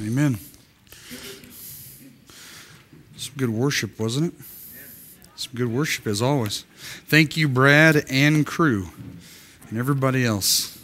Amen. Some good worship, wasn't it? Some good worship as always. Thank you, Brad and crew, and everybody else.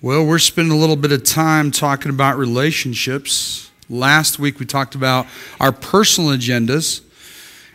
Well, we're spending a little bit of time talking about relationships. Last week we talked about our personal agendas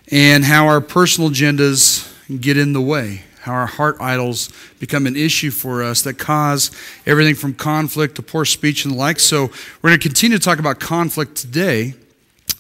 and how our personal agendas get in the way how our heart idols become an issue for us that cause everything from conflict to poor speech and the like. So, we're going to continue to talk about conflict today,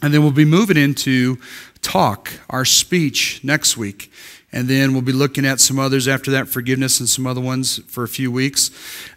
and then we'll be moving into talk, our speech, next week. And then we'll be looking at some others after that, forgiveness and some other ones for a few weeks.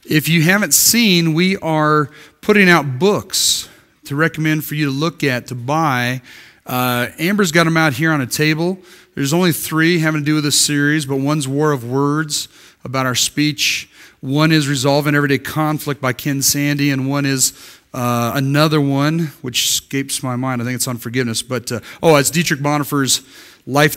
If you haven't seen, we are putting out books to recommend for you to look at, to buy. Uh, Amber's got them out here on a table. There's only three having to do with this series, but one's War of Words about our speech. One is Resolving Everyday Conflict by Ken Sande, and one is uh, another one, which escapes my mind. I think it's on forgiveness. But, uh, oh, it's Dietrich Bonhoeffer's Life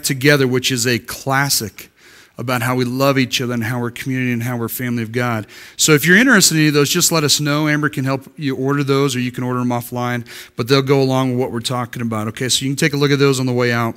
Together, which is a classic about how we love each other and how we're community and how we're family of God. So if you're interested in any of those, just let us know. Amber can help you order those, or you can order them offline, but they'll go along with what we're talking about. Okay, so you can take a look at those on the way out.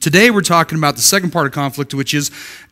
Today, we're talking about the second part of conflict, which is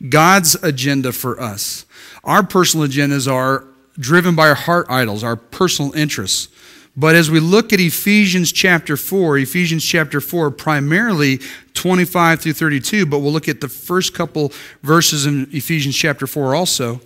God's agenda for us. Our personal agendas are driven by our heart idols, our personal interests. But as we look at Ephesians chapter 4, Ephesians chapter 4, primarily 25 through 32, but we'll look at the first couple verses in Ephesians chapter 4 also.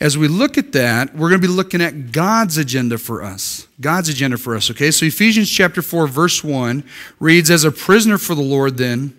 As we look at that, we're going to be looking at God's agenda for us. God's agenda for us, okay? So Ephesians chapter 4, verse 1 reads, As a prisoner for the Lord, then,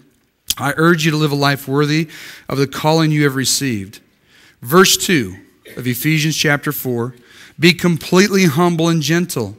I urge you to live a life worthy of the calling you have received. Verse 2 of Ephesians chapter 4 Be completely humble and gentle.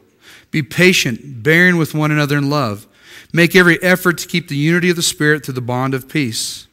Be patient, bearing with one another in love. Make every effort to keep the unity of the Spirit through the bond of peace.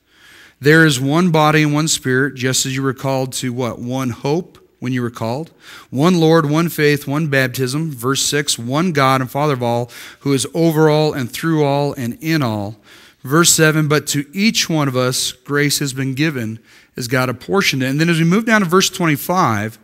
There is one body and one Spirit, just as you were called to what? One hope when you were called. One Lord, one faith, one baptism. Verse 6 One God and Father of all, who is over all and through all and in all. Verse 7 But to each one of us grace has been given as God apportioned it. And then as we move down to verse 25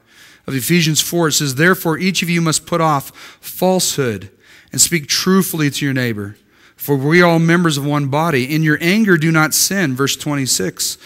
of Ephesians 4, it says, Therefore each of you must put off falsehood and speak truthfully to your neighbor. For we are all members of one body. In your anger, do not sin. Verse 26.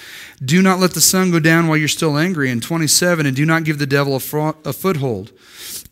Do not let the sun go down while you're still angry. And 27. And do not give the devil a, a foothold.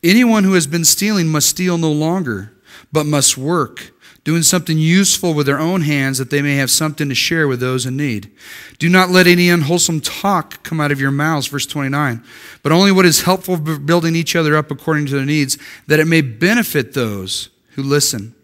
Anyone who has been stealing must steal no longer, but must work doing something useful with their own hands that they may have something to share with those in need. Do not let any unwholesome talk come out of your mouths, verse 29, but only what is helpful for building each other up according to their needs, that it may benefit those who listen.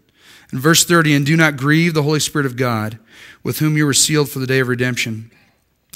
And verse 30, and do not grieve the Holy Spirit of God, with whom you were sealed for the day of redemption.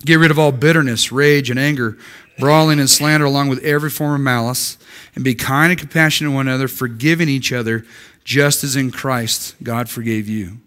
Get rid of all bitterness, rage, and anger, brawling and slander, along with every form of malice, and be kind and compassionate to one another, forgiving each other just as in Christ God forgave you.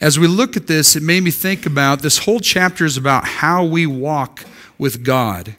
As we look at this, it made me think about this whole chapter is about how we walk with God.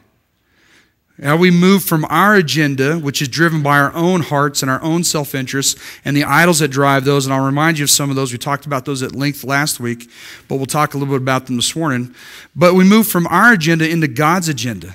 How we move from our agenda, which is driven by our own hearts and our own self interest, and the idols that drive those. And I'll remind you of some of those. We talked about those at length last week, but we'll talk a little bit about them this morning. But we move from our agenda into God's agenda.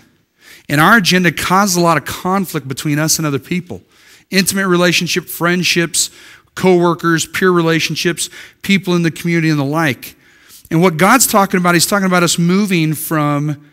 And our agenda causes a lot of conflict between us and other people intimate relationship, friendships, co-workers, peer relationships, people in the community and the like. And what God's talking about, he's talking about us moving from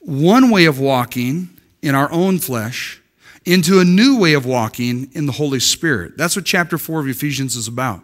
one way of walking in our own flesh into a new way of walking in the Holy Spirit. That's what chapter 4 of Ephesians is about.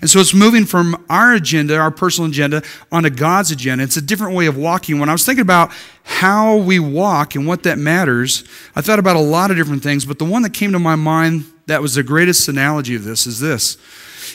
And so it's moving from our agenda, our personal agenda, onto God's agenda. It's a different way of walking. When I was thinking about how we walk and what that matters, I thought about a lot of different things, but the one that came to my mind that was the greatest analogy of this is this.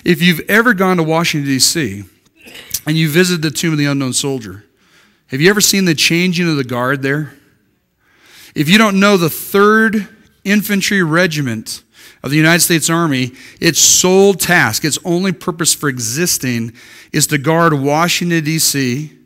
If you've ever gone to Washington, D.C., and you visited the Tomb of the Unknown Soldier, have you ever seen the changing of the guard there? If you don't know the 3rd Infantry Regiment, of the United States Army, its sole task, its only purpose for existing is to guard Washington, D.C.,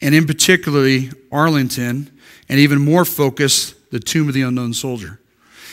and in particularly Arlington, and even more focused, the Tomb of the Unknown Soldier.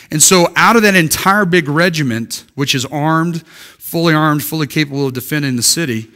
And so, out of that entire big regiment, which is armed, fully armed, fully capable of defending the city,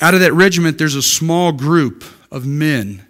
out of that regiment, there's a small group of men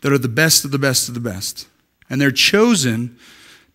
that are the best of the best of the best. And they're chosen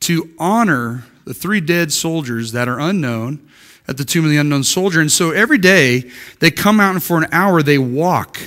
to honor the three dead soldiers that are unknown at the tomb of the unknown soldier. And so every day they come out and for an hour they walk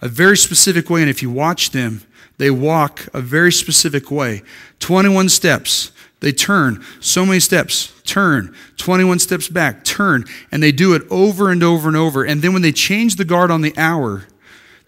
a very specific way. And if you watch them, they walk a very specific way 21 steps. They turn so many steps, turn, 21 steps back, turn, and they do it over and over and over. And then when they change the guard on the hour,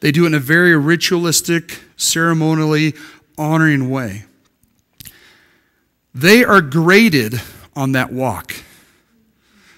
they do it in a very ritualistic, ceremonially honoring way. They are graded on that walk.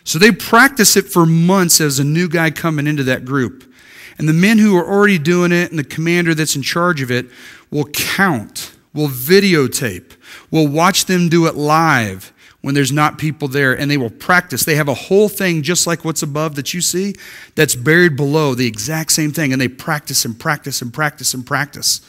So they practice it for months as a new guy coming into that group. And the men who are already doing it and the commander that's in charge of it will count, will videotape, will watch them do it live when there's not people there, and they will practice. They have a whole thing just like what's above that you see that's buried below, the exact same thing, and they practice and practice and practice and practice.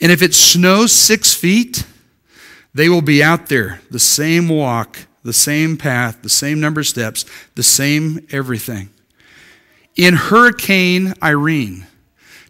And if it snows six feet, they will be out there, the same walk, the same path, the same number of steps, the same everything. In Hurricane Irene,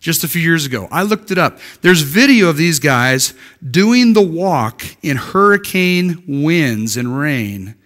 just a few years ago, I looked it up. There's video of these guys doing the walk in hurricane winds and rain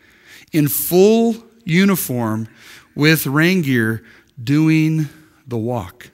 in full uniform with rain gear doing the walk.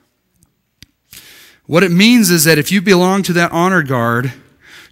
What it means is that if you belong to that honor guard,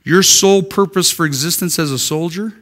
your sole purpose for existence as a soldier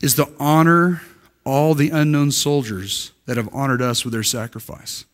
is to honor all the unknown soldiers that have honored us with their sacrifice.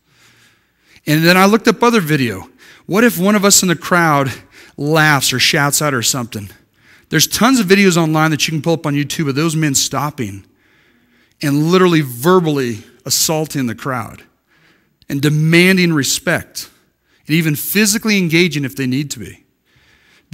And then I looked up other video. What if one of us in the crowd laughs or shouts out or something? There's tons of videos online that you can pull up on YouTube of those men stopping and literally verbally assaulting the crowd and demanding respect and even physically engaging if they need to be.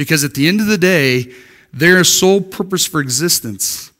Because at the end of the day, their sole purpose for existence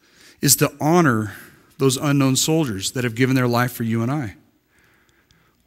is to honor those unknown soldiers that have given their life for you and I.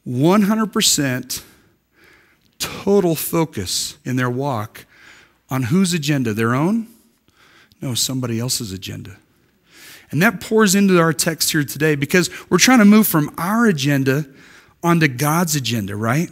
100% total focus in their walk on whose agenda? Their own? No, somebody else's agenda. And that pours into our text here today because we're trying to move from our agenda onto God's agenda, right?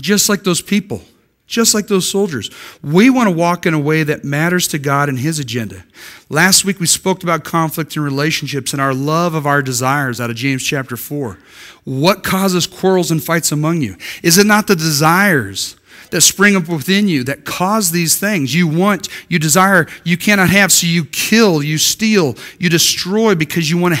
Just like those people just like those soldiers. We want to walk in a way that matters to God and His agenda. Last week we spoke about conflict in relationships and our love of our desires out of James chapter 4. What causes quarrels and fights among you? Is it not the desires that spring up within you that cause these things? You want, you desire, you cannot have, so you kill, you steal, you destroy because you want to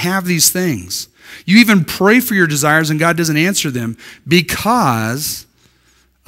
have these things. You even pray for your desires and God doesn't answer them because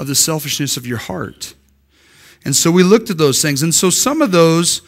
of the selfishness of your heart. And so we looked at those things. And so some of those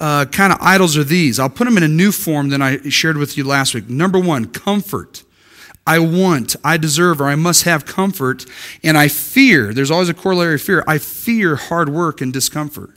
uh, kind of idols are these. I'll put them in a new form than I shared with you last week. Number one, comfort. I want, I deserve, or I must have comfort. And I fear, there's always a corollary of fear. I fear hard work and discomfort.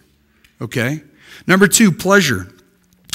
Okay? Number two, pleasure.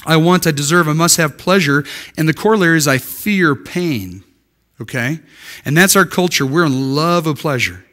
I want, I deserve, I must have pleasure. And the corollary is I fear pain. Okay? And that's our culture. We're in love of pleasure.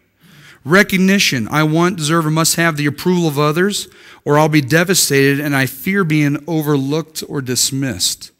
Recognition I want, deserve, and must have the approval of others, or I'll be devastated and I fear being overlooked or dismissed.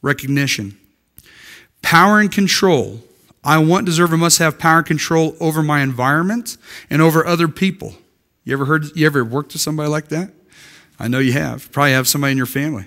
Recognition. Power and control. I want, deserve, and must have power and control over my environment and over other people. You ever heard, you ever worked with somebody like that? I know you have. Probably have somebody in your family.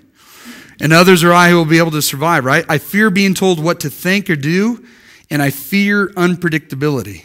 And others are I who will be able to survive, right? I fear being told what to think or do, and I fear unpredictability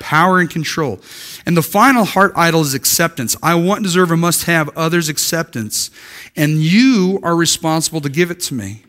power and control. And the final heart idol is acceptance. I want, deserve, and must have others' acceptance, and you are responsible to give it to me.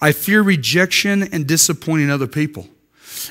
I fear rejection and disappointing other people.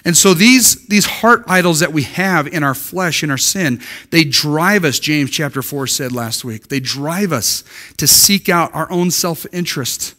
And so these, these heart idols that we have in our flesh, in our sin, they drive us, James chapter 4 said last week. They drive us to seek out our own self interest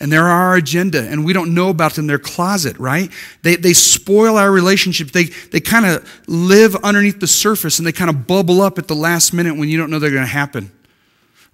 and they're our agenda and we don't know about them. They're closet, right? They, they spoil our relationships. They, they kind of live underneath the surface and they kind of bubble up at the last minute when you don't know they're going to happen,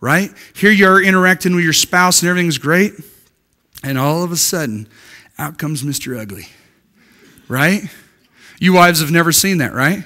right? Here you are interacting with your spouse and everything's great. And all of a sudden, out comes Mr. Ugly, right? You wives have never seen that, right?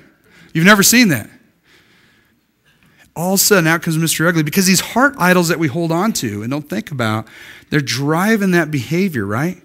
You've never seen that all of a sudden out comes Mr. Ugly because these heart idols that we hold on to and don't think about, they're driving that behavior, right?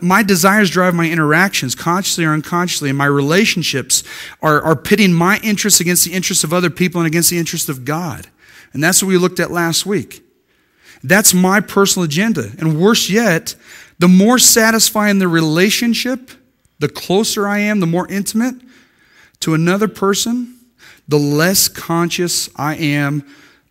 My desires drive my interactions, consciously or unconsciously, and my relationships are, are pitting my interests against the interests of other people and against the interests of God. And that's what we looked at last week. That's my personal agenda. And worse yet, the more satisfying the relationship, the closer I am, the more intimate to another person, the less conscious I am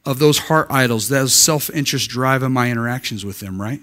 of those heart idols, those self interest driving my interactions with them, right?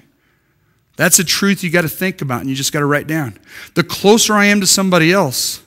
That's a truth you got to think about and you just got to write down. The closer I am to somebody else,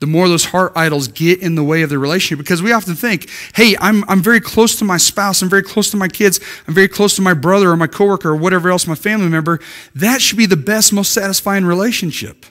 the more those heart idols get in the way of the relationship. Because we often think, hey, I'm, I'm very close to my spouse, I'm very close to my kids, I'm very close to my brother or my coworker or whatever else, my family member. That should be the best, most satisfying relationship.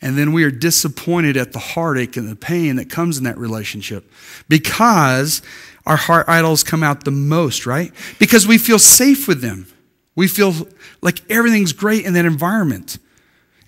And then we are disappointed at the heartache and the pain that comes in that relationship because our heart idols come out the most, right? Because we feel safe with them. We feel like everything's great in that environment.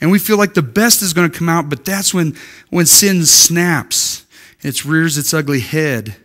And we feel like the best is going to come out, but that's when, when sin snaps. and It rears its ugly head,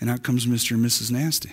and out comes Mr. and Mrs. Nasty.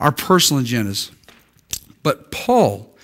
Our personal agendas. But Paul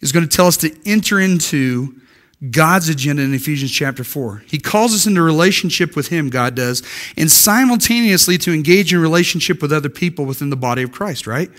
is going to tell us to enter into God's agenda in Ephesians chapter 4. He calls us into relationship with Him, God does, and simultaneously to engage in relationship with other people within the body of Christ, right?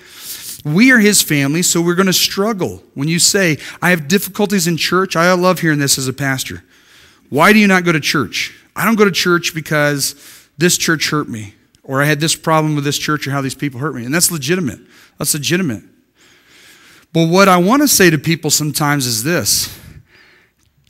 We are His family, so we're going to struggle. When you say, I have difficulties in church, I love hearing this as a pastor. Why do you not go to church? I don't go to church because this church hurt me, or I had this problem with this church, or how these people hurt me. And that's legitimate. That's legitimate. But what I want to say to people sometimes is this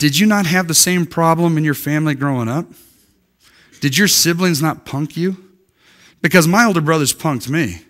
did you not have the same problem in your family growing up? Did your siblings not punk you? Because my older brothers punked me.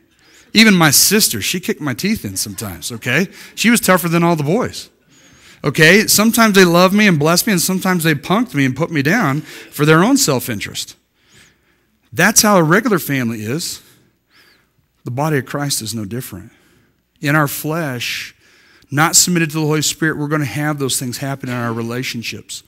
Even my sister, she kicked my teeth in sometimes, okay? She was tougher than all the boys. Okay? Sometimes they loved me and blessed me, and sometimes they punked me and put me down for their own self interest. That's how a regular family is. The body of Christ is no different. In our flesh, not submitted to the Holy Spirit, we're going to have those things happen in our relationships.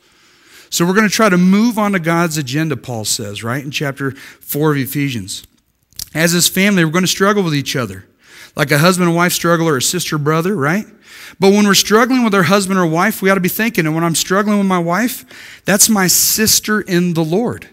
So we're going to try to move on to God's agenda, Paul says, right? In chapter 4 of Ephesians. As his family, we're going to struggle with each other. Like a husband and wife struggle or a sister brother, right? But when we're struggling with our husband or wife, we ought to be thinking, and when I'm struggling with my wife, that's my sister in the Lord.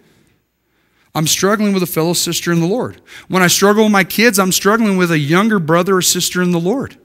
I'm struggling with a fellow sister in the Lord. When I struggle with my kids, I'm struggling with a younger brother or sister in the Lord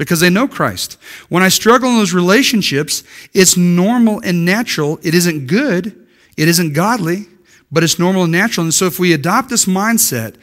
because they know Christ. When I struggle in those relationships, it's normal and natural. It isn't good, it isn't godly, but it's normal and natural. And so if we adopt this mindset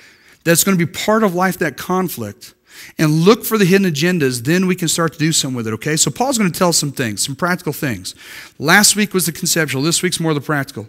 that's going to be part of life, that conflict, and look for the hidden agendas, then we can start to do something with it, okay? So Paul's going to tell some things, some practical things. Last week was the conceptual, this week's more the practical.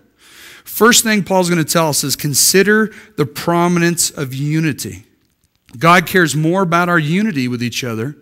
First thing Paul's going to tell us is consider the prominence of unity. God cares more about our unity with each other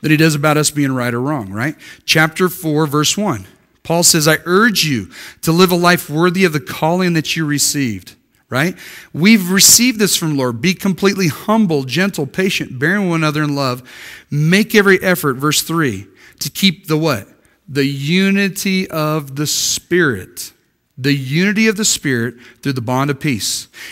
than he does about us being right or wrong, right? Chapter 4, verse 1. Paul says, I urge you to live a life worthy of the calling that you received, right? We've received this from Lord. Be completely humble, gentle, patient, bearing one another in love. Make every effort, verse 3, to keep the what? The unity of the Spirit. The unity of the Spirit through the bond of peace.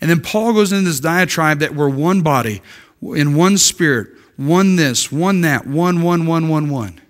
And then Paul goes into this diatribe that we're one body, in one spirit, one this, one that, one, one, one, one, one.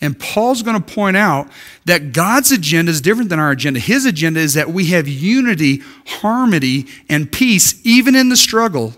And Paul's going to point out that God's agenda is different than our agenda. His agenda is that we have unity, harmony, and peace even in the struggle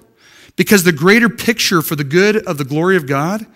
because the greater picture for the good of the glory of God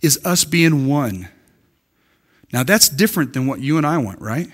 is us being one. Now, that's different than what you and I want, right?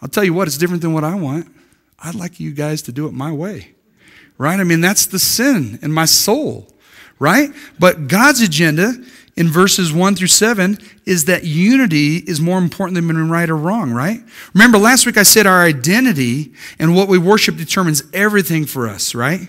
I'll tell you what, it's different than what I want. I'd like you guys to do it my way, right? I mean, that's the sin in my soul right? But God's agenda in verses 1 through 7 is that unity is more important than right or wrong, right? Remember, last week I said our identity and what we worship determines everything for us, right?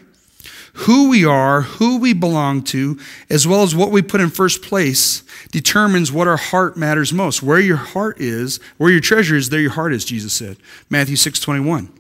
Who we are, who we belong to, as well as what we put in first place, determines what our heart matters most. Where your heart is, where your treasure is, there your heart is, Jesus said. Matthew 6 21.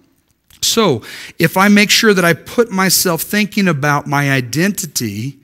So, if I make sure that I put myself thinking about my identity,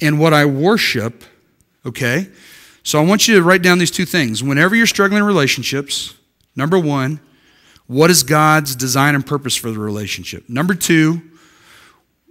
and what I worship, okay? So I want you to write down these two things. Whenever you're struggling in relationships, number one, what is God's design and purpose for the relationship? Number two,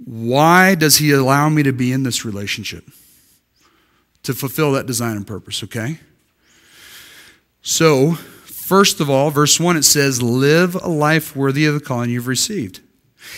why does He allow me to be in this relationship? To fulfill that design and purpose, okay? So, first of all, verse 1, it says, Live a life worthy of the calling you've received.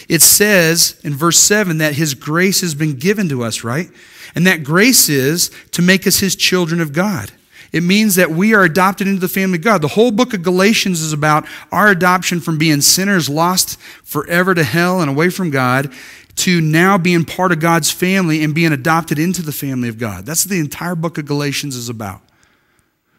It says in verse 7 that his grace has been given to us, right? And that grace is to make us his children of God. It means that we are adopted into the family of God. The whole book of Galatians is about our adoption from being sinners lost forever to hell and away from God to now being part of God's family and being adopted into the family of God. That's the entire book of Galatians is about.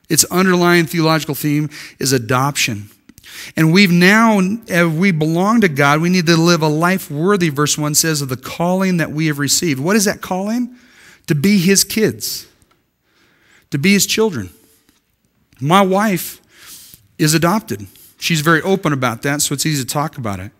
Its underlying theological theme is adoption. And we've now, as we belong to God, we need to live a life worthy, verse 1 says, of the calling that we have received. What is that calling? To be His kids to be his children. My wife is adopted. She's very open about that, so it's easy to talk about it.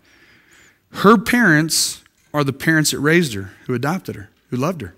Her parents are the parents that raised her, who adopted her, who loved her.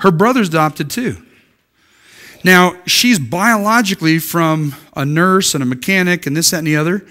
Her brother's adopted too. Now, she's biologically from a nurse and a mechanic and this, that, and the other,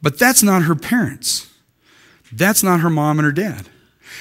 but that's not her parents. That's not her mom and her dad.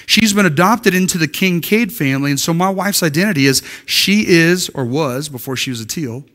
She's been adopted into the Kincaid family, and so my wife's identity is she is, or was, before she was a Teal,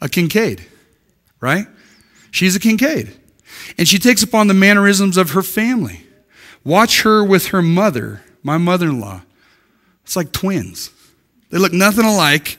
a Kincaid, right? She's a Kincaid. And she takes upon the mannerisms of her family. Watch her with her mother, my mother in law. It's like twins. They look nothing alike,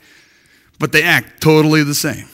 but they act totally the same.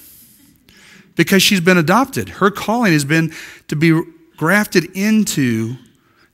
Because she's been adopted. Her calling has been to be grafted into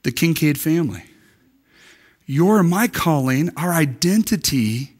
the Kincaid family. Your and my calling, our identity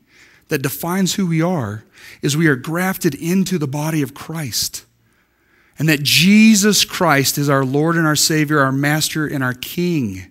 that defines who we are, is we are grafted into the body of Christ. And that Jesus Christ is our Lord and our Savior, our Master and our King.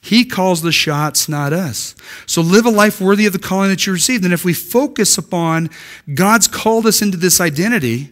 He calls the shots, not us. So live a life worthy of the calling that you received. And if we focus upon God's called us into this identity,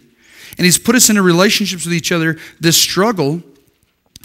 and He's put us into relationships with each other, this struggle,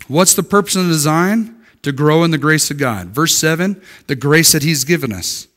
what's the purpose and the design? to grow in the grace of God. Verse 7 the grace that He's given us.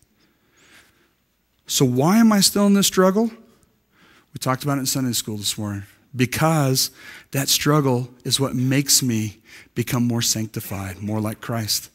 So, why am I still in this struggle? We talked about it in Sunday school this morning. Because that struggle is what makes me become more sanctified, more like Christ.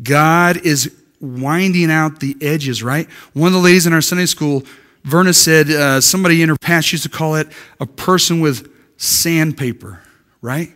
God is winding out the edges, right? One of the ladies in our Sunday school, Verna said, uh, somebody in her past used to call it a person with sandpaper, right?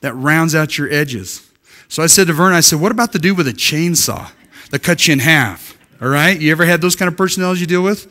That rounds out your edges. So I said to Vern, I said, what about the dude with a chainsaw that cuts you in half? All right? You ever had those kind of personalities you deal with?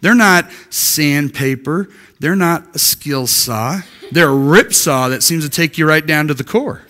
They're not sandpaper. They're not a skill saw. They're a rip saw that seems to take you right down to the core.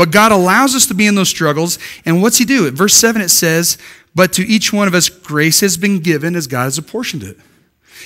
But God allows us to be in those struggles. And what's He do? At verse 7, it says, But to each one of us grace has been given as God has apportioned it.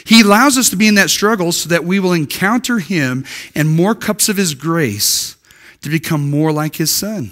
He allows us to be in that struggle so that we will encounter Him and more cups of His grace to become more like his son.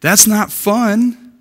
That's not fun,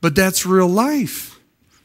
but that's real life.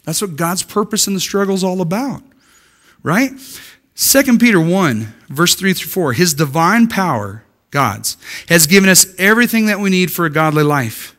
That's what God's purpose in the struggle is all about, right? 2 Peter 1, verse 3 through 4. His divine power, God's, has given us everything that we need for a godly life.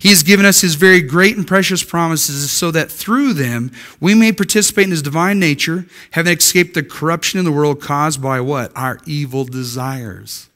He has given us his very great and precious promises so that through them we may participate in his divine nature, having escaped the corruption in the world caused by what? Our evil desires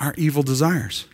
our evil desires.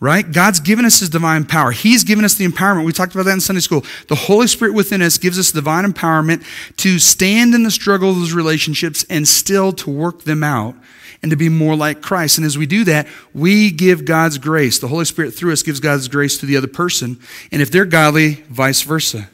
Right? God's given us His divine power. He's given us the empowerment. We talked about that in Sunday school. The Holy Spirit within us gives us divine empowerment to stand in the struggle of those relationships and still to work them out and to be more like Christ. And as we do that, we give God's grace. The Holy Spirit through us gives God's grace to the other person. And if they're godly, vice versa.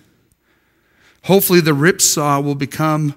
Hopefully, the rip saw will become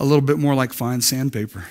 a little bit more like fine sandpaper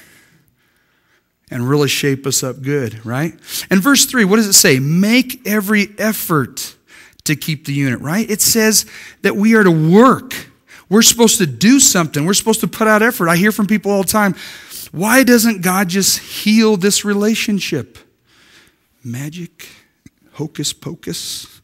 and really shape us up good, right? And verse 3, what does it say? Make every effort to keep the unit, right? It says that we are to work. We're supposed to do something. We're supposed to put out effort. I hear from people all the time, why doesn't God just heal this relationship? Magic, hocus pocus.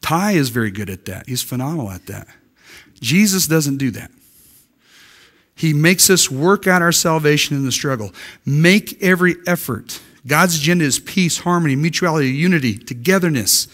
Ty is very good at that. He's phenomenal at that. Jesus doesn't do that. He makes us work out our salvation in the struggle. Make every effort. God's agenda is peace, harmony, mutuality, unity, togetherness.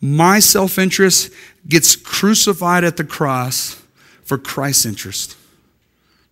My self interest gets crucified at the cross for Christ's interest.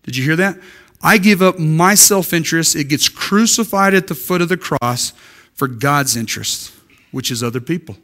Did you hear that? I give up my self interest, it gets crucified at the foot of the cross for God's interest, which is other people.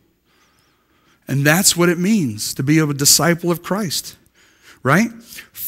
And that's what it means to be a disciple of Christ, right?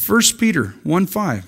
1 Peter 1 5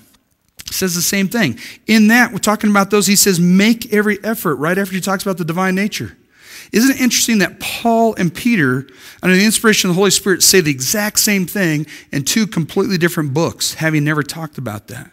says the same thing. In that, we're talking about those, he says, make every effort, right after he talks about the divine nature. Isn't it interesting that Paul and Peter, under the inspiration of the Holy Spirit, say the exact same thing in two completely different books, having never talked about that?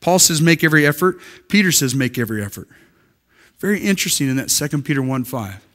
Paul says, make every effort. Peter says, make every effort. Very interesting in that 2 Peter 1 5.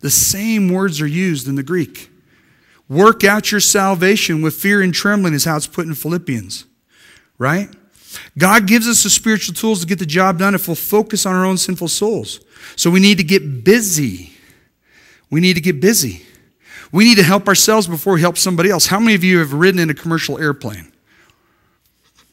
The same words are used in the Greek. Work out your salvation with fear and trembling, is how it's put in Philippians, right? God gives us the spiritual tools to get the job done if we'll focus on our own sinful souls. So we need to get busy. We need to get busy. We need to help ourselves before we help somebody else. How many of you have ridden in a commercial airplane?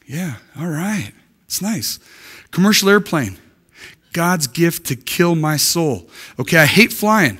Yeah, all right. It's nice. Commercial airplane. God's gift to kill my soul. Okay, I hate flying.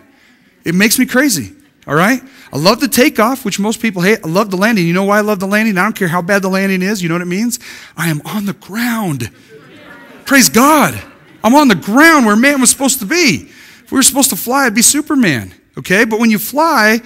It makes me crazy. All right? I love the takeoff, which most people hate. I love the landing. You know why I love the landing? I don't care how bad the landing is. You know what it means? I am on the ground. Praise God. I'm on the ground where man was supposed to be. If we were supposed to fly, I'd be Superman. Okay? But when you fly,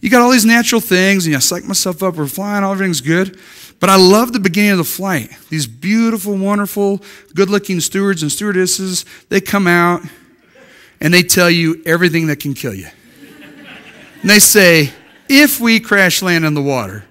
you got all these natural things, and I psych myself up. We're flying, all everything's good. But I love the beginning of the flight. These beautiful, wonderful, good looking stewards and stewardesses, they come out and they tell you everything that can kill you. And they say, if we crash land in the water,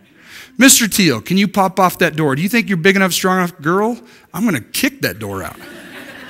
Mr. Teal, can you pop off that door? Do you think you're big enough, strong enough? Girl, I'm going to kick that door out.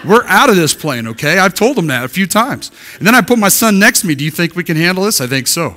We're out of this plane, okay? I've told them that a few times. And then I put my son next to me. Do you think we can handle this? I think so.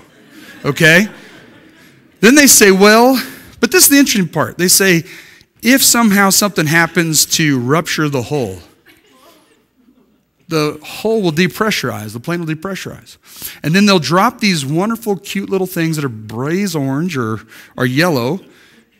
Okay? Then they say, well, but this is the interesting part. They say, if somehow something happens to rupture the hull, the hull will depressurize, the plane will depressurize. And then they'll drop these wonderful, cute little things that are braise orange or, or yellow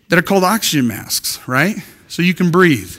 that are called oxygen masks, right? So you can breathe.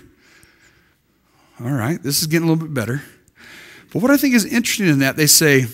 All right, this is getting a little bit better. But what I think is interesting in that, they say,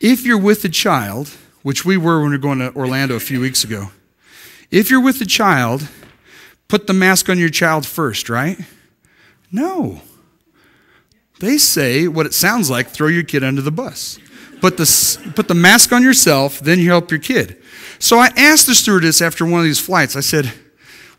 if you're with a child, which we were when we were going to Orlando a few weeks ago, if you're with a child, put the mask on your child first, right? No. They say what it sounds like throw your kid under the bus. Put the, put the mask on yourself, then you help your kid. So I asked the stewardess after one of these flights, I said,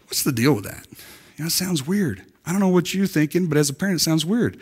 What's the deal with that? You know, it sounds weird. I don't know what you're thinking, but as a parent, it sounds weird.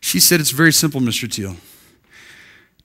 She said, It's very simple, Mr. Teal.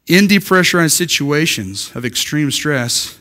In depressurized situations of extreme stress,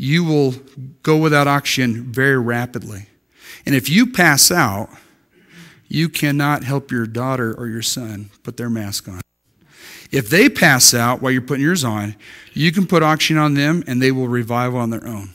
you will go without oxygen very rapidly. And if you pass out, you cannot help your daughter or your son put their mask on. If they pass out while you're putting yours on, you can put oxygen on them and they will revive on their own.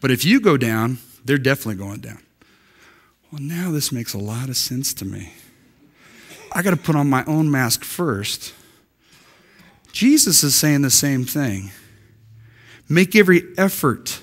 But if you go down, they're definitely going down. Well, now this makes a lot of sense to me. I got to put on my own mask first. Jesus is saying the same thing. Make every effort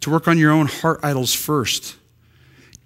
to work on your own heart idols first.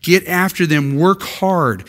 Get after them, work hard,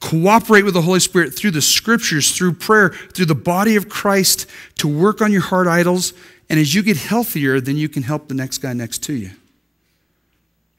cooperate with the Holy Spirit through the scriptures, through prayer, through the body of Christ to work on your heart idols. And as you get healthier, then you can help the next guy next to you.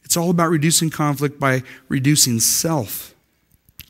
It's all about reducing conflict by reducing self.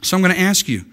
So I'm going to ask you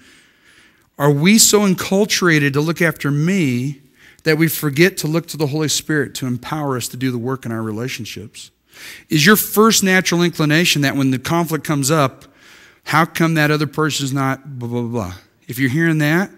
are we so enculturated to look after me that we forget to look to the Holy Spirit to empower us to do the work in our relationships? Is your first natural inclination that when the conflict comes up, how come that other person's not blah, blah, blah? If you're hearing that,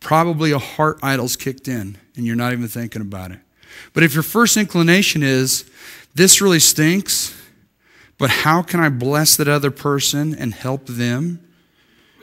probably a heart idol's kicked in and you're not even thinking about it. But if your first inclination is, this really stinks, but how can I bless that other person and help them?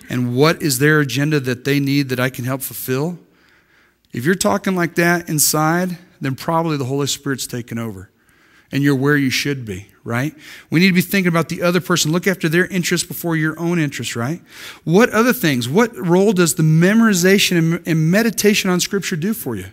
And what is their agenda that they need that I can help fulfill? If you're talking like that inside, then probably the Holy Spirit's taken over and you're where you should be, right? We need to be thinking about the other person. Look after their interests before your own interests, right? What other things? What role does the memorization and meditation on Scripture do for you?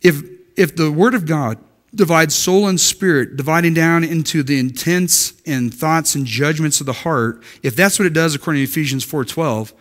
If, if the Word of God divides soul and spirit, dividing down into the intents and thoughts and judgments of the heart, if that's what it does according to Ephesians 4:12,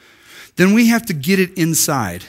then we have to get it inside.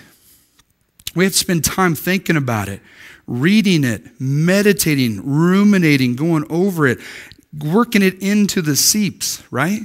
We have to spend time thinking about it, reading it, meditating, ruminating, going over it, working it into the seeps, right?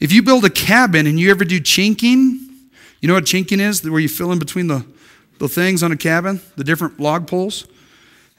If you build a cabin and you ever do chinking, you know what chinking is? Where you fill in between the, the things on a cabin, the different log poles?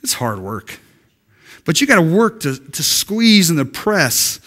It's hard work. But you got to work to, to squeeze and to press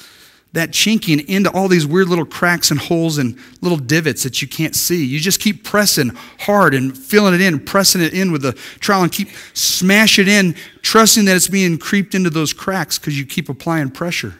that chinking into all these weird little cracks and holes and little divots that you can't see. You just keep pressing hard and filling it in, pressing it in with the trowel and keep smash it in, trusting that it's being creeped into those cracks because you keep applying pressure.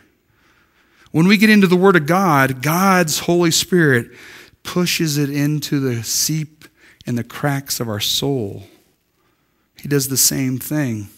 When we get into the Word of God, God's Holy Spirit pushes it into the seep and the cracks of our soul. He does the same thing.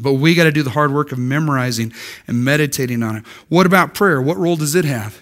But we got to do the hard work of memorizing and meditating on it. What about prayer? What role does it have?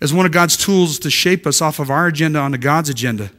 As one of God's tools to shape us off of our agenda onto God's agenda,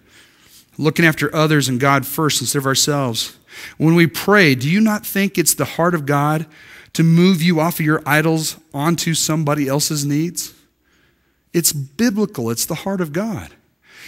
looking after others and God first instead of ourselves. When we pray, do you not think it's the heart of God to move you off of your idols onto somebody else's needs? It's biblical, it's the heart of God.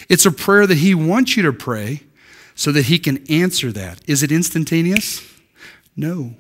It's a prayer that He wants you to pray so that He can answer that. Is it instantaneous? No.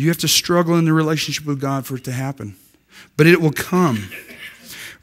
You have to struggle in the relationship with God for it to happen. But it will come.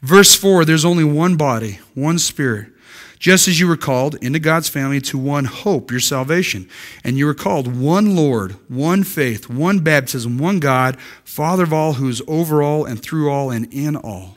Verse 4 there's only one body, one spirit. Just as you were called into God's family to one hope, your salvation. And you were called one Lord, one faith, one baptism, one God, Father of all, who is over all and through all and in all.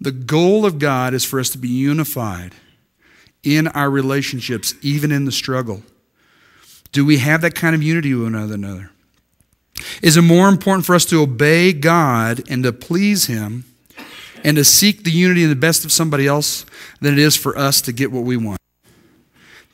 The goal of God is for us to be unified in our relationships, even in the struggle. Do we have that kind of unity with one another? Is it more important for us to obey God and to please Him and to seek the unity and the best of somebody else than it is for us to get what we want?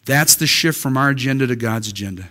That's the shift from our agenda to God's agenda.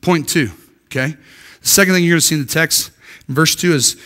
Point two, okay? The second thing you're going to see in the text, in verse two, is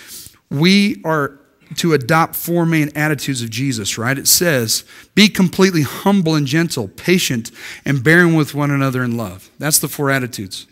we are to adopt four main attitudes of Jesus, right? It says, be completely humble and gentle, patient, and bearing with one another in love. That's the four attitudes.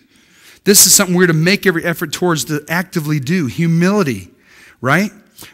This is something we're to make every effort towards to actively do humility, right?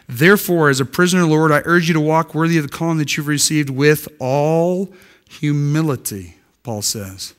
Therefore, as a prisoner, Lord, I urge you to walk worthy of the calling that you've received with all humility, Paul says.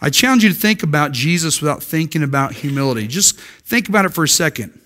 I challenge you to think about Jesus without thinking about humility. Just think about it for a second.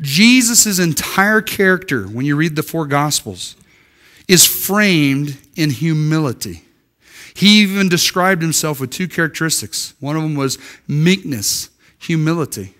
Jesus' entire character, when you read the four Gospels, is framed in humility. He even described himself with two characteristics. One of them was meekness, humility.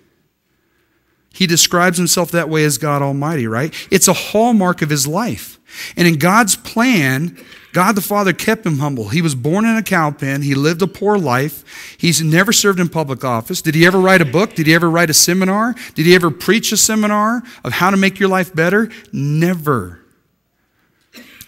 He describes himself that way as God Almighty, right? It's a hallmark of his life. And in God's plan, God the Father kept him humble. He was born in a cow pen. He lived a poor life. He's never served in public office. Did he ever write a book? Did he ever write a seminar? Did he ever preach a seminar of how to make your life better? Never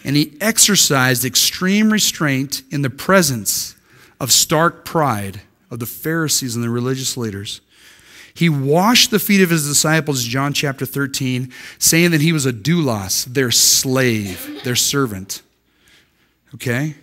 and he exercised extreme restraint in the presence of stark pride of the Pharisees and the religious leaders. He washed the feet of his disciples, John chapter 13, saying that he was a doulos, their slave, their servant. Okay?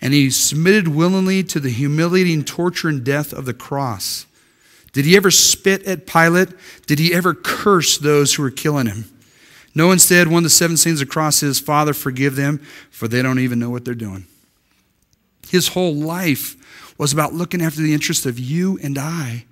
And he submitted willingly to the humiliating torture and death of the cross. Did he ever spit at Pilate? Did he ever curse those who were killing him? No, instead, one of the seven sins of the cross is, Father, forgive them, for they don't even know what they're doing. His whole life was about looking after the interests of you and I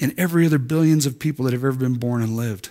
and every other billions of people that have ever been born and lived.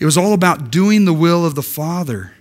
It was all about doing the will of the Father.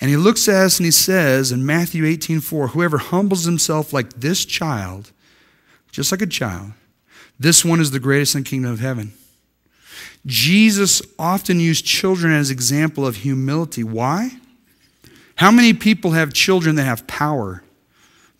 And he looks at us and he says in Matthew 18 4, whoever humbles himself like this child, just like a child, this one is the greatest in the kingdom of heaven. Jesus often used children as example of humility. Why? How many people have children that have power?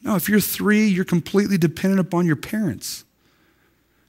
No, if you're three, you're completely dependent upon your parents.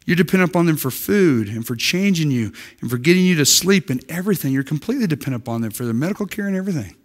You're dependent upon them for food and for changing you and for getting you to sleep and everything. You're completely dependent upon them for their medical care and everything.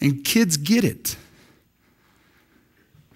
And kids get it.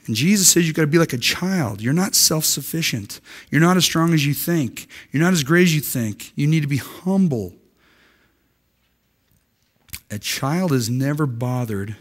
And Jesus says you've got to be like a child. You're not self sufficient. You're not as strong as you think. You're not as great as you think. You need to be humble. A child is never bothered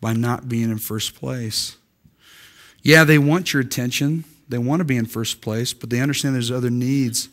by not being in first place. Yeah, they want your attention. They want to be in first place, but they understand there's other needs.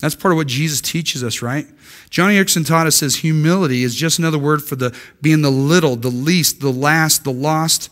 That's part of what Jesus teaches us, right? Joni Eareckson Tada says humility is just another word for the being the little, the least, the last, the lost,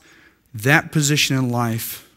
that position in life,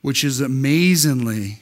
which is amazingly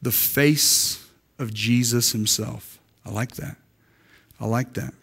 the face of Jesus himself. I like that. I like that.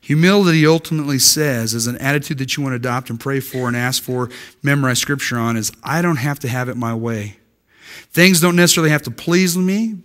Humility ultimately says, is an attitude that you want to adopt and pray for and ask for, memorize scripture on, is I don't have to have it my way. Things don't necessarily have to please me.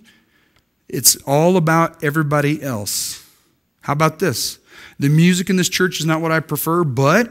It's all about everybody else. How about this? The music in this church is not what I prefer, but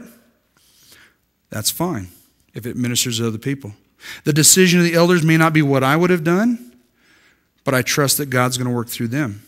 that's fine if it ministers to other people. The decision of the elders may not be what I would have done, but I trust that God's going to work through them.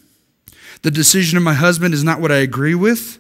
The decision of my husband is not what I agree with,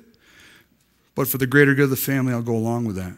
but for the greater good of the family, I'll go along with that.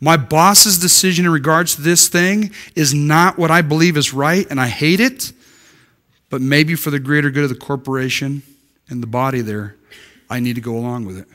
My boss's decision in regards to this thing is not what I believe is right, and I hate it, but maybe for the greater good of the corporation and the body there, I need to go along with it.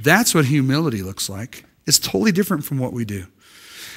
That's what humility looks like. It's totally different from what we do.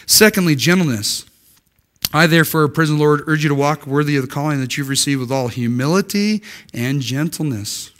Secondly, gentleness. I, therefore, prison Lord, urge you to walk worthy of the calling that you've received with all humility and gentleness.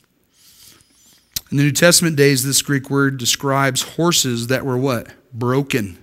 In the New Testament days, this Greek word describes horses that were what? Broken.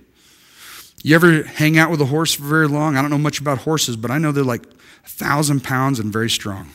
You ever hang out with a horse for very long? I don't know much about horses, but I know they're like a thousand pounds and very strong.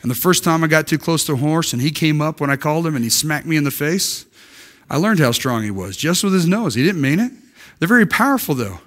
And the first time I got too close to a horse and he came up when I called him and he smacked me in the face, I learned how strong he was just with his nose. He didn't mean it. They're very powerful, though.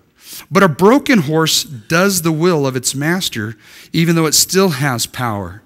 But a broken horse does the will of its master, even though it still has power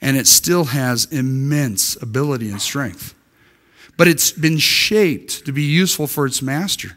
and it still has immense ability and strength. But it's been shaped to be useful for its master.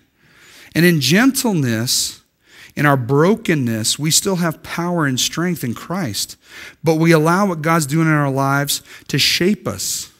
And in gentleness, in our brokenness, we still have power and strength in Christ. But we allow what God's doing in our lives to shape us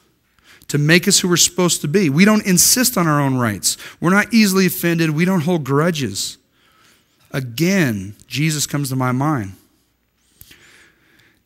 to make us who we're supposed to be. We don't insist on our own rights. We're not easily offended. We don't hold grudges. Again, Jesus comes to my mind.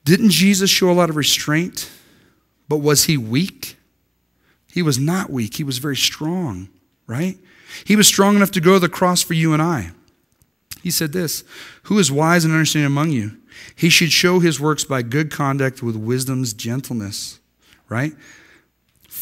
Didn't Jesus show a lot of restraint? But was he weak? He was not weak. He was very strong, right? He was strong enough to go to the cross for you and I. He said this Who is wise and understanding among you? He should show his works by good conduct with wisdom's gentleness, right?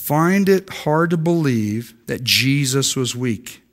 Find it hard to believe that Jesus was weak.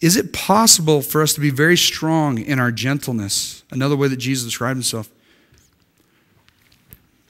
Is it possible for us to be very strong in our gentleness? Another way that Jesus described himself.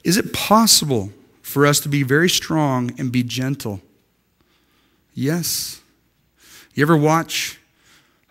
Is it possible for us to be very strong and be gentle? Yes. You ever watch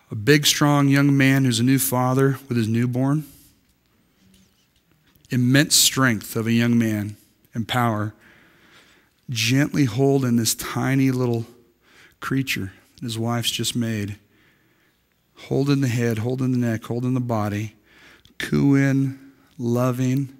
a big, strong young man who's a new father with his newborn? Immense strength of a young man and power gently holding this tiny little creature his wife's just made, holding the head, holding the neck, holding the body, cooing, loving.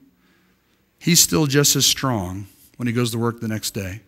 He's still just as strong when he goes to work the next day,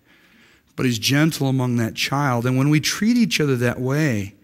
but he's gentle among that child. And when we treat each other that way,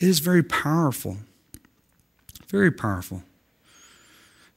it is very powerful. Very powerful.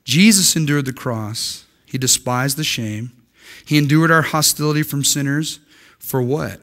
Jesus endured the cross. He despised the shame. He endured our hostility from sinners for what?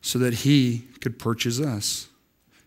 So that he could purchase us.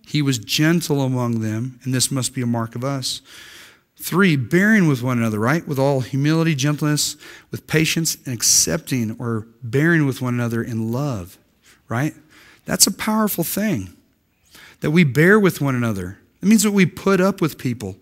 He was gentle among them, and this must be a mark of us. Three, bearing with one another, right? With all humility, gentleness, with patience, and accepting or bearing with one another in love, right? That's a powerful thing. That we bear with one another. It means that we put up with people.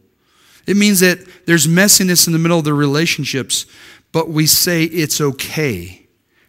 It means that there's messiness in the middle of the relationships, but we say it's okay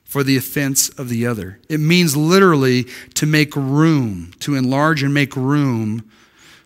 for the offense of the other. It means literally to make room, to enlarge and make room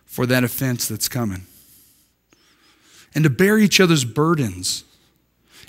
for that offense that's coming. And to bear each other's burdens.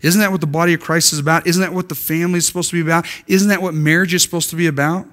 Isn't that what the body of Christ is about? Isn't that what the family is supposed to be about? Isn't that what marriage is supposed to be about?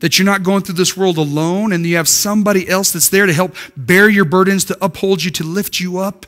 That you're not going through this world alone and you have somebody else that's there to help bear your burdens, to uphold you, to lift you up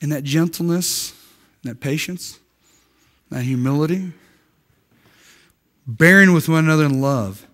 in that gentleness that patience, that humility, bearing with one another in love,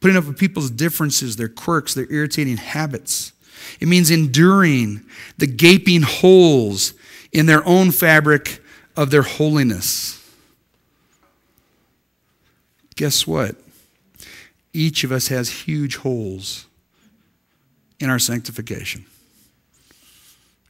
putting up with people's differences, their quirks, their irritating habits. It means enduring the gaping holes in their own fabric of their holiness. Guess what? Each of us has huge holes in our sanctification.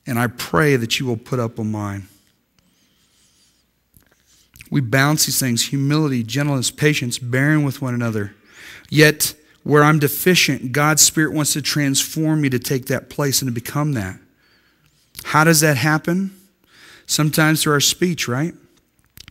And I pray that you will put up with mine. We balance these things humility, gentleness, patience, bearing with one another. Yet, where I'm deficient, God's Spirit wants to transform me to take that place and to become that. How does that happen? Sometimes through our speech, right?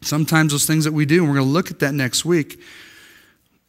Sometimes those things that we do, and we're going to look at that next week.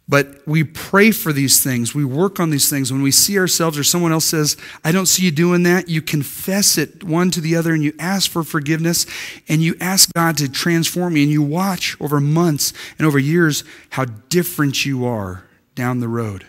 But we pray for these things. We work on these things. When we see ourselves or someone else says, I don't see you doing that, you confess it one to the other and you ask for forgiveness and you ask God to transform you and you watch over months and over years how different you are down the road.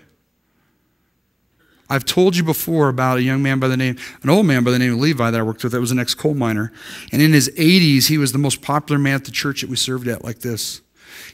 I've told you before about a young man by the name, an old man by the name of Levi that I worked with that was an ex coal miner. And in his 80s, he was the most popular man at the church that we served at, like this.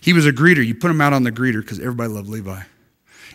He was a greeter. You put him out on the greeter because everybody loved Levi.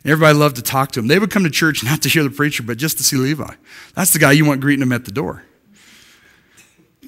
Everybody loved to talk to him. They would come to church not to hear the preacher, but just to see Levi. That's the guy you want greeting him at the door.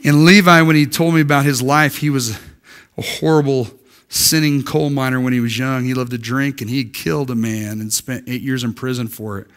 And Levi, when he told me about his life, he was a horrible, sinning coal miner when he was young. He loved to drink and he killed a man and spent eight years in prison for it.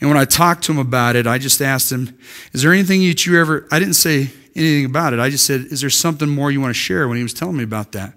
And when I talked to him about it, I just asked him, Is there anything that you ever, I didn't say anything about it. I just said, Is there something more you want to share when he was telling me about that?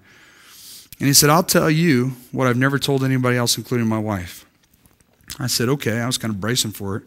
And he said, I'll tell you what I've never told anybody else, including my wife. I said, Okay. I was kind of bracing for it.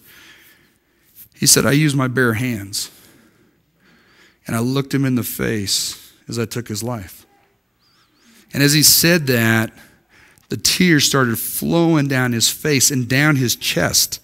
He said, I use my bare hands. And I looked him in the face as I took his life. And as he said that, the tears started flowing down his face and down his chest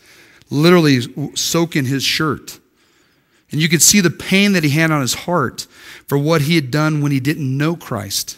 literally soaking his shirt. And you could see the pain that he had on his heart for what he had done when he didn't know Christ.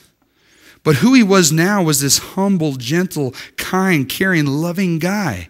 But who he was now was this humble, gentle, kind, caring, loving guy.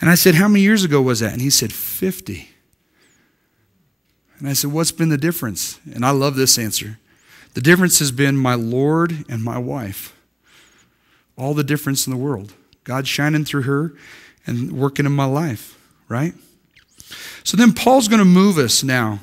And I said, How many years ago was that? And he said, 50. And I said, What's been the difference? And I love this answer. The difference has been my Lord and my wife. All the difference in the world. God shining through her and working in my life, right? So then Paul's going to move us now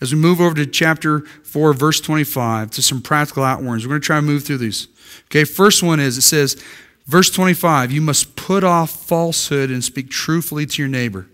as we move over to chapter 4, verse 25, to some practical outworms. We're going to try and move through these. Okay, first one is it says, verse 25, you must put off falsehood and speak truthfully to your neighbor.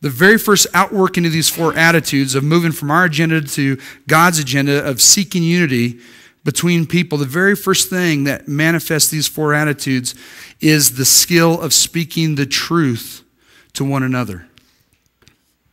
The very first outworking of these four attitudes of moving from our agenda to God's agenda of seeking unity between people, the very first thing that manifests these four attitudes is the skill of speaking the truth to one another.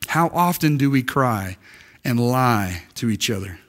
How often do we cry and lie to each other?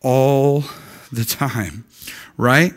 All the time, right?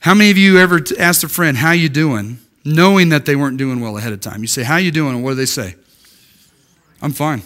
How many of you ever asked a friend, how you doing, knowing that they weren't doing well ahead of time? You say, how you doing? And what do they say? I'm fine.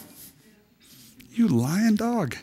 You lying dog.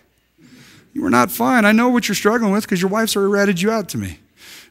You were not fine. I know what you're struggling with because your wife's already ratted you out to me.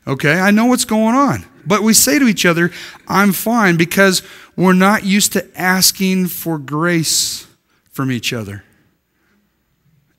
Okay, I know what's going on. But we say to each other, I'm fine, because we're not used to asking for grace from each other.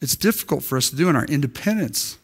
It's difficult for us to do in our independence.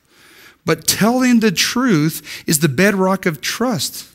But telling the truth is the bedrock of trust.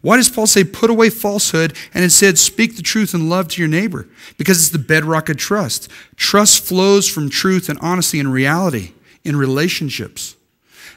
Why does Paul say, put away falsehood and instead speak the truth and love to your neighbor? Because it's the bedrock of trust. Trust flows from truth and honesty and reality in relationships.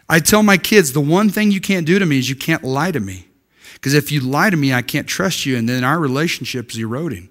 I tell my kids the one thing you can't do to me is you can't lie to me. Because if you lie to me, I can't trust you, and then our relationship is eroding.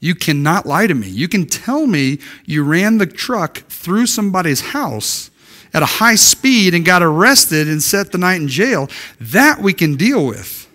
You cannot lie to me. You can tell me you ran the truck through somebody's house at a high speed and got arrested and set the night in jail. That we can deal with.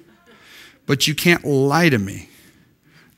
But you can't lie to me.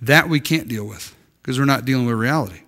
That we can't deal with because we're not dealing with reality.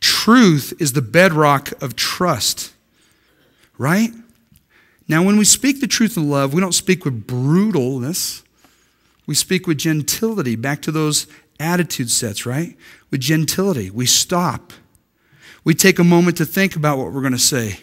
Truth is the bedrock of trust, right? Now, when we speak the truth in love, we don't speak with brutalness. We speak with gentility, back to those attitude sets, right? With gentility. We stop. We take a moment to think about what we're going to say.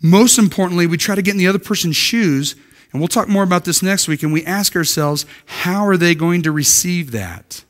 Most importantly, we try to get in the other person's shoes, and we'll talk more about this next week, and we ask ourselves, how are they going to receive that?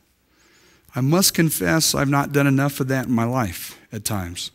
I must confess I've not done enough of that in my life at times.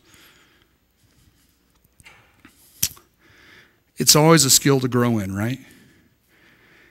It's always a skill to grow in, right?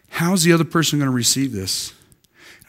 How's the other person going to receive this?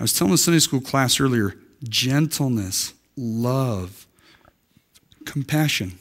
I was telling the Sunday school class earlier gentleness, love, compassion,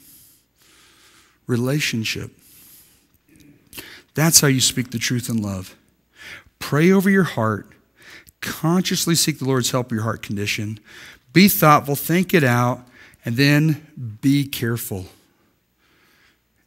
relationship. That's how you speak the truth in love. Pray over your heart consciously seek the Lord's help with your heart condition. Be thoughtful, think it out, and then be careful.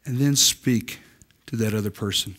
And then speak to that other person.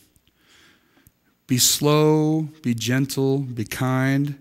Be slow, be gentle, be kind,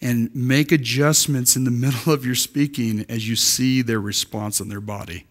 and make adjustments in the middle of your speaking as you see their response in their body.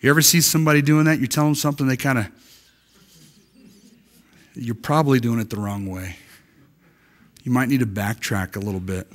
You ever see somebody doing that? You tell them something, they kind of you're probably doing it the wrong way. You might need to backtrack a little bit.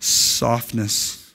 Softness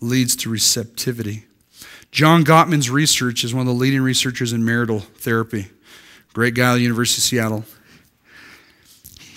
leads to receptivity. John Gottman's research is one of the leading researchers in marital therapy. Great guy at the University of Seattle.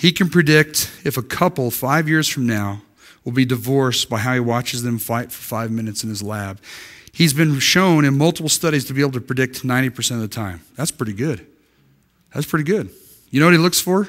He can predict if a couple five years from now will be divorced by how he watches them fight for five minutes in his lab. He's been shown in multiple studies to be able to predict 90% of the time. That's pretty good. That's pretty good. You know what he looks for?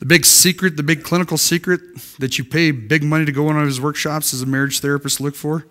The big secret, the big clinical secret that you pay big money to go on one of his workshops as a marriage therapist look for?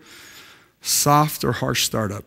Soft or harsh startup.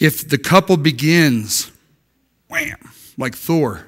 If the couple begins, wham, like Thor,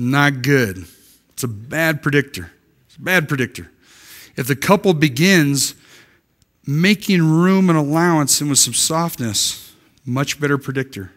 not good. It's a bad predictor. It's a bad predictor. If the couple begins making room and allowance and with some softness, much better predictor.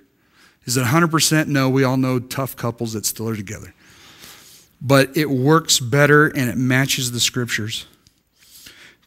Is it 100%? No, we all know tough couples that still are together. But it works better and it matches the scriptures.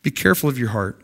Be careful of your heart.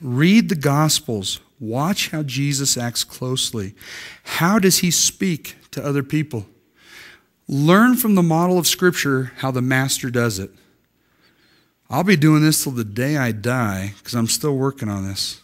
Read the Gospels. Watch how Jesus acts closely. How does he speak to other people? Learn from the model of Scripture how the Master does it. I'll be doing this till the day I die because I'm still working on this.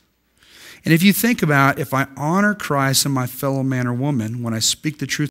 And if you think about if I honor Christ and my fellow man or woman when I speak the truth